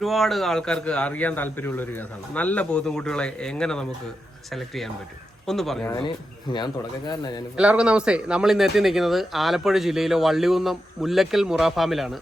ഒരുപാട് ആൾക്കാർക്ക് അറിയാൻ താല്പര്യമുള്ള ഒരു കേസാണ്. നല്ല പോത്തുംകുട്ടികളെ എങ്ങനെ നമുക്ക് സെലക്ട് ചെയ്യാൻ പറ്റും? ഒന്ന് പറഞ്ഞു? ഞാൻ തുടക്കക്കാരനാണ് ഞാൻ എല്ലാവർക്കും നമസ്തേ. നമ്മൾ ഇന്ന് എത്തി നിൽക്കുന്നത് ആലപ്പുഴ ജില്ലയിലെ വള്ളികുന്നം മുല്ലക്കൽ മുറ ഫാമിലാണ്.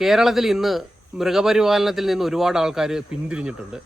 കേരളത്തിൽ ഇന്ന് മൃഗപരിപാലനത്തിൽ നിന്ന് ഒരുപാട് ആൾക്കാർ പിന്തിരിഞ്ഞിട്ടുണ്ട്.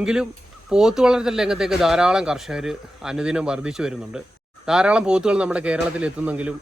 എങ്കിലും പോത്ത് വളർത്തൽ രംഗത്തേക്ക് ധാരാളം കർഷകർ അനുദിനം വർദ്ധിച്ചു വരുന്നുണ്ട്. ധാരാളം പോത്തുകൾ നമ്മുടെ കേരളത്തിൽ എത്തുന്നെങ്കിലും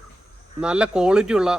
നല്ല ക്വാളിറ്റിയുള്ള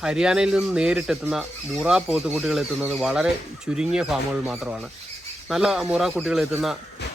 ഹരിയാനയിൽ നിന്ന് നേരിട്ടെത്തുന്ന മുറ പോത്തുകുട്ടികൾ എത്തുന്നത് വളരെ ചുരുങ്ങിയ ഫാമുകൾ മാത്രമാണ്. നല്ല മുറ കുട്ടികൾ എത്തുന്ന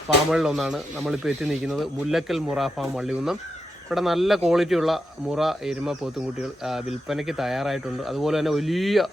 ഫാമുകളിൽ ഒന്നാണ് നമ്മളിപ്പോൾ എത്തി നിൽക്കുന്നത് മുല്ലക്കൽ മുറ ഫാം വള്ളികുന്നം. ഇവിടെ നല്ല ക്വാളിറ്റിയുള്ള മുറ എരുമ പോത്തുംകുട്ടികൾ വിൽപ്പനയ്ക്ക് തയ്യാറായിട്ടുണ്ട്. അതുപോലെ തന്നെ വലിയ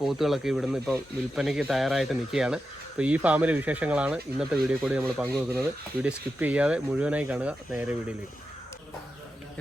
പോത്തുകളൊക്കെ ഇവിടുന്ന് ഇപ്പോൾ വിൽപ്പനയ്ക്ക് തയ്യാറായിട്ട് നിൽക്കുകയാണ്. അപ്പോൾ ഈ ഫാമിലെ വിശേഷങ്ങളാണ് ഇന്നത്തെ വീഡിയോ കൂടി നമ്മൾ പങ്കുവെക്കുന്നത്. വീഡിയോ സ്കിപ്പ് ചെയ്യാതെ മുഴുവനായി കാണുക നേരെ വീഡിയോയിലേക്ക്.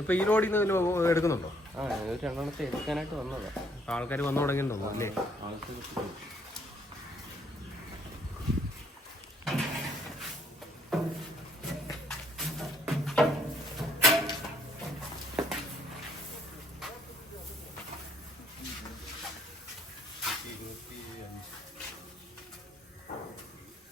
ഇപ്പോൾ ഈ റോഡിൽ നിന്ന് എടുക്കുന്നുണ്ടോ? ആ ഒരു രണ്ടെണ്ണത്തെ എടുക്കാനായിട്ട് വന്നതാ. ആൾക്കാർ വന്നു തുടങ്ങിയിട്ടുണ്ടോ അല്ലേ?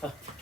Fuck.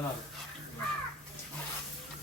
ആൾക്ക്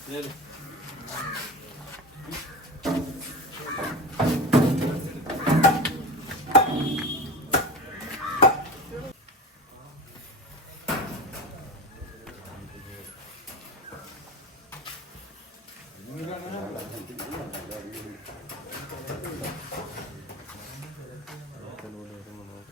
കിട്ടും.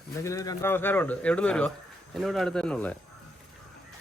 എന്തെങ്കിലും രണ്ടാൾക്കാരുണ്ട് എവിടെ നിന്ന് വരുമോ എന്നോട് അടുത്ത് തന്നെ ഉള്ളത്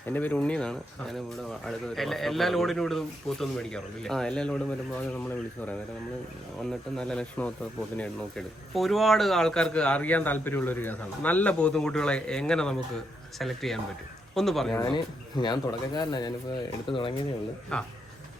എന്റെ പേര് ഉണ്ണി എന്നാണ് ഞാൻ ഇവിടെ അടുത്ത് വരും എല്ലാ ലോഡിനും പൂത്തൊന്നും മേടിക്കാറുണ്ട് ആ എല്ലാ ലോഡും വരുമ്പോൾ അത് നമ്മളെ വിളിച്ച് പറയാം. കാരണം നമ്മൾ വന്നിട്ട് നല്ല ലക്ഷണമൊത്ത പോത്തിനെ നോക്കിയെടുക്കും. ഇപ്പോൾ ഒരുപാട് ആൾക്കാർക്ക് അറിയാൻ താല്പര്യമുള്ള ഒരു കേസാണ്. നല്ല പോത്തും കുട്ടികളെ എങ്ങനെ നമുക്ക് സെലക്ട് ചെയ്യാൻ പറ്റും? ഒന്ന് പറഞ്ഞു. ഞാൻ ഞാൻ തുടക്കക്കാരനാണ് ഞാനിപ്പോൾ എടുത്ത് തുടങ്ങിയതേ ഉള്ളൂ.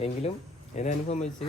എങ്കിലും എന്റെ അനുഭവം വെച്ച്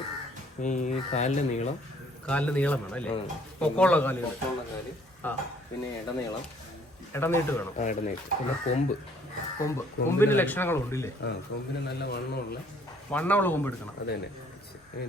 ഈ കാലിന്റെ നീളം കാലിന്റെ നീളം വേണം അല്ലേ പൊക്കമുള്ള കാൽ ആ. പിന്നെ ഇടനീളം. ഇടനീട്ട് വേണം. ആ ഇടനീട്ട്. പിന്നെ കൊമ്പ്. കൊമ്പ്. കൊമ്പിന് ലക്ഷണങ്ങളുണ്ട് ഇല്ലേ ആ കൊമ്പിന് നല്ല വണ്ണമുള്ള വണ്ണമുള്ള കൊമ്പ് എടുക്കണം. അത് തന്നെ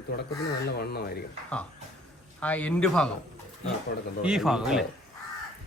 തുടക്കത്തിന് നല്ല വണ്ണമായിരിക്കും. ആ ആ എൻഡ് ഭാഗം. ആ തുടക്കം ഈ ഭാഗം അല്ലേ?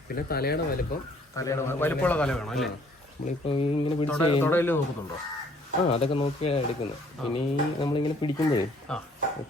പിന്നെ തലയുടെ വലുപ്പം. തലയുടെ വലിപ്പമുള്ള തല വേണം അല്ലേ? നമ്മളിപ്പോൾ ഇങ്ങനെ പിടിച്ച് തൊട- തൊടയിൽ നോക്കുന്നുണ്ടോ? ആ അതൊക്കെ നോക്കിയാണ് എടുക്കുന്നത്. ഇനി നമ്മളിങ്ങനെ പിടിക്കുമ്പോഴേ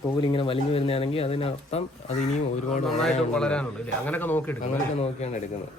തോലിങ്ങനെ വലിഞ്ഞു വരുന്നതാണെങ്കിൽ അതിനർത്ഥം അത് ഇനിയും ഒരുപാട് നന്നായിട്ട് വളരാനുണ്ട് അങ്ങനെയൊക്കെ നോക്കിയെടുക്കണം അങ്ങനെയൊക്കെ നോക്കിയാണ് എടുക്കുന്നത്.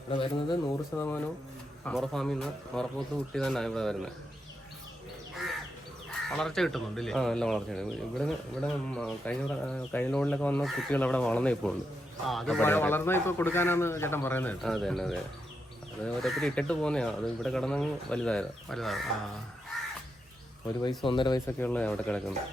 ഇവിടെ വരുന്നത് നൂറ് ശതമാനവും മുറ ഫാമിൽ നിന്ന് മുറപ്പൂത്ത് കുട്ടി തന്നെയാണ് ഇവിടെ വരുന്നത്. വളർച്ച കിട്ടുന്നുണ്ട് ആ നല്ല വളർച്ച ഇവിടെ ഇവിടെ കഴിഞ്ഞ കഴിഞ്ഞ ലോണിലൊക്കെ വന്ന കുട്ടികൾ അവിടെ വളർന്നേ ഇപ്പോൾ ഉണ്ട്. ആ അത് വ- വളർന്ന ഇപ്പൊ കൊടുക്കാനാന്ന് ചേട്ടൻ പറയുന്നത് അതെ തന്നെ അതെ. അത് ഓരോരുത്തർ ഇട്ടിട്ട് പോകുന്നതാണ് അത് ഇവിടെ കിടന്നങ്ങ് വലുതായത്. ഒരു വയസ്സ് ഒന്നര വയസ്സൊക്കെ ഉള്ള അവിടെ കിടക്കുന്നത്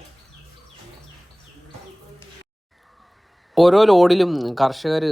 ഓരോ ലോഡിലും കർഷകർ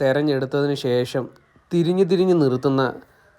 തെരഞ്ഞെടുത്തതിന് ശേഷം തിരിഞ്ഞ് തിരിഞ്ഞ് നിർത്തുന്ന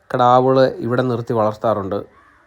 കിടാവുകൾ ഇവിടെ നിർത്തി വളർത്താറുണ്ട്.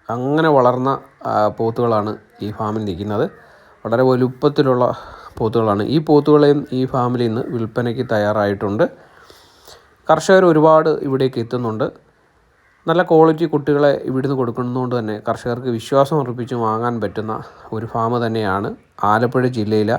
അങ്ങനെ വളർന്ന പോത്തുകളാണ് ഈ ഫാമിൽ നിൽക്കുന്നത്. വളരെ വലുപ്പത്തിലുള്ള പോത്തുകളാണ്. ഈ പോത്തുകളെയും ഈ ഫാമിൽ ഇന്ന് വിൽപ്പനയ്ക്ക് തയ്യാറായിട്ടുണ്ട്. കർഷകർ ഒരുപാട് ഇവിടേക്ക് എത്തുന്നുണ്ട്. നല്ല ക്വാളിറ്റി കുട്ടികളെ ഇവിടുന്ന് കൊടുക്കുന്നതുകൊണ്ട് തന്നെ കർഷകർക്ക് വിശ്വാസം അർപ്പിച്ച് വാങ്ങാൻ പറ്റുന്ന ഒരു ഫാം തന്നെയാണ് ആലപ്പുഴ ജില്ലയിലെ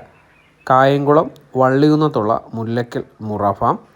കായംകുളം വള്ളികുന്നത്തുള്ള മുല്ലക്കൽ മുറ ഫാം.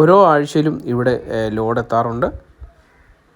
ഓരോ ആഴ്ചയിലും ഇവിടെ ലോഡ് എത്താറുണ്ട്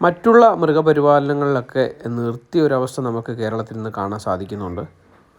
മറ്റുള്ള മൃഗപരിപാലനങ്ങളിലൊക്കെ നിർത്തിയ ഒരവസ്ഥ നമുക്ക് കേരളത്തിൽ നിന്ന് കാണാൻ സാധിക്കുന്നുണ്ട്.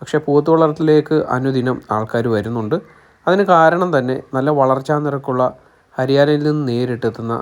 പക്ഷേ പോത്ത് വളർത്തലിലേക്ക് അനുദിനം ആൾക്കാർ വരുന്നുണ്ട്. അതിന് കാരണം തന്നെ നല്ല വളർച്ചാ നിരക്കുള്ള ഹരിയാനയിൽ നിന്ന് നേരിട്ടെത്തുന്ന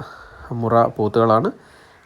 മുറ പോത്തുകളാണ്.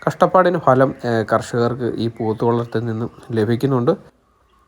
കഷ്ടപ്പാടിന് ഫലം കർഷകർക്ക് ഈ പോത്ത് വളർത്തൽ നിന്നും ലഭിക്കുന്നുണ്ട്.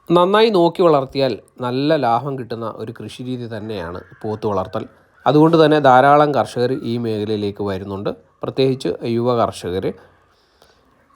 നന്നായി നോക്കി വളർത്തിയാൽ നല്ല ലാഭം കിട്ടുന്ന ഒരു കൃഷി രീതി തന്നെയാണ് പോത്ത് വളർത്തൽ അതുകൊണ്ട് തന്നെ ധാരാളം കർഷകർ ഈ മേഖലയിലേക്ക് വരുന്നുണ്ട്. പ്രത്യേകിച്ച് യുവ കർഷകർ.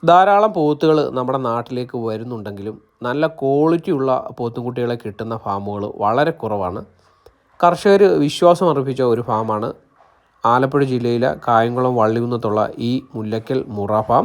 ധാരാളം പോത്തുകൾ നമ്മുടെ നാട്ടിലേക്ക് വരുന്നുണ്ടെങ്കിലും നല്ല ക്വാളിറ്റിയുള്ള പോത്തുംകുട്ടികളെ കിട്ടുന്ന ഫാമുകൾ വളരെ കുറവാണ്. കർഷകർ വിശ്വാസം അർപ്പിച്ച ഒരു ഫാമാണ് ആലപ്പുഴ ജില്ലയിലെ കായംകുളം വള്ളികുന്നത്തുള്ള ഈ മുല്ലക്കൽ മുറ ഫാം.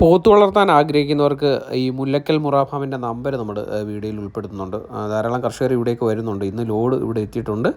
പോത്ത് വളർത്താൻ ആഗ്രഹിക്കുന്നവർക്ക് ഈ മുല്ലക്കൽ മുറാഫാമിന്റെ നമ്പർ നമ്മൾ വീഡിയോയിൽ ഉൾപ്പെടുത്തുന്നുണ്ട്. ധാരാളം കർഷകർ ഇവിടേക്ക് വരുന്നുണ്ട്. ഇന്ന് ലോഡ് ഇവിടെ എത്തിയിട്ടുണ്ട്.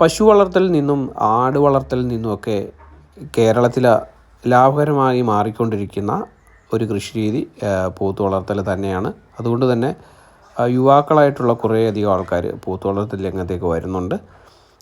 പശു വളർത്തലിൽ നിന്നും ആട് വളർത്തലിൽ നിന്നുമൊക്കെ കേരളത്തിൽ ലാഭകരമായി മാറിക്കൊണ്ടിരിക്കുന്ന ഒരു കൃഷിരീതി പോത്ത് വളർത്തൽ തന്നെയാണ്. അതുകൊണ്ട് തന്നെ യുവാക്കളായിട്ടുള്ള കുറേയധികം ആൾക്കാർ പോത്ത് വളർത്തൽ രംഗത്തേക്ക് വരുന്നുണ്ട്.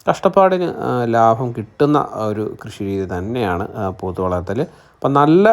കഷ്ടപ്പാടിന് ലാഭം കിട്ടുന്ന ഒരു കൃഷി രീതി തന്നെയാണ് പോത്ത് വളർത്തൽ അപ്പം നല്ല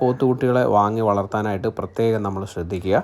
പോത്തുകുട്ടികളെ വാങ്ങി വളർത്താനായിട്ട് പ്രത്യേകം നമ്മൾ ശ്രദ്ധിക്കുക.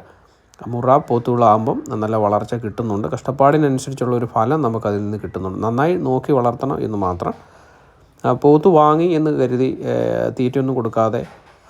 മുറ പോത്തുകളാകുമ്പം നല്ല വളർച്ച കിട്ടുന്നുണ്ട്. കഷ്ടപ്പാടിനനുസരിച്ചുള്ള ഒരു ഫലം നമുക്ക് അതിൽ നിന്ന് കിട്ടുന്നുണ്ട്. നന്നായി നോക്കി വളർത്തണം എന്ന് മാത്രം. പോത്ത് വാങ്ങി എന്ന് കരുതി തീറ്റയൊന്നും കൊടുക്കാതെ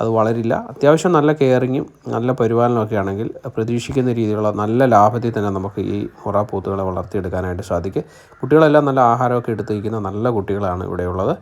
അത് വളരില്ല. അത്യാവശ്യം നല്ല കെയറിങ്ങും നല്ല പരിപാലനമൊക്കെ ആണെങ്കിൽ പ്രതീക്ഷിക്കുന്ന രീതിയിലുള്ള നല്ല ലാഭത്തിൽ തന്നെ നമുക്ക് ഈ മുറ പൂത്തുകളെ വളർത്തിയെടുക്കാനായിട്ട് സാധിക്കും. കുട്ടികളെല്ലാം നല്ല ആഹാരമൊക്കെ എടുത്തിരിക്കുന്ന നല്ല കുട്ടികളാണ് ഇവിടെയുള്ളത്.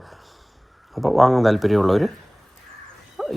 അപ്പോൾ വാങ്ങാൻ താല്പര്യമുള്ളവർ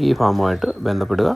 ഈ ഫാമുമായിട്ട് ബന്ധപ്പെടുക.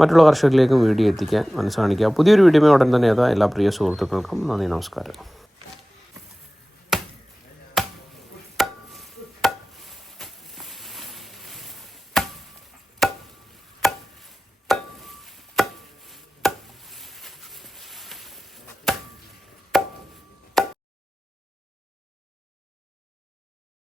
മറ്റുള്ള കർഷകരിലേക്കും വീഡിയോ എത്തിക്കാൻ മനസ്സ് കാണിക്കുക. പുതിയൊരു വീഡിയോ ഉടൻ തന്നെ ഏതാ എല്ലാ പ്രിയ സുഹൃത്തുക്കൾക്കും നന്ദി നമസ്കാരം.